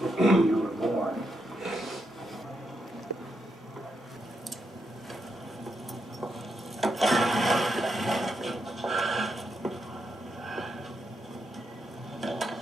you were born.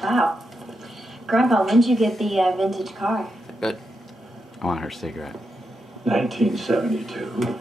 Wow. Grandpa, when did you get the uh, vintage car? Good. I want her cigarette. 1972.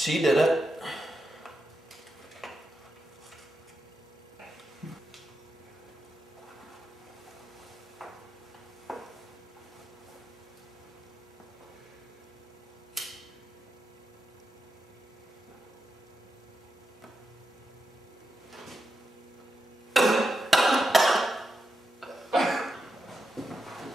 She did it.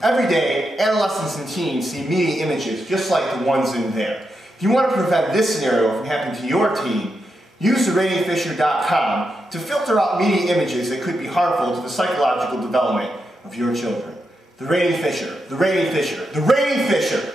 Every day, adolescents and teens see media images just like the ones in there. If you want to prevent this scenario from happening to your teen, use theratingfisher.com to filter out media images that could be harmful to the psychological development of your children. The Rating Fisher, the Rating Fisher, the Rating Fisher!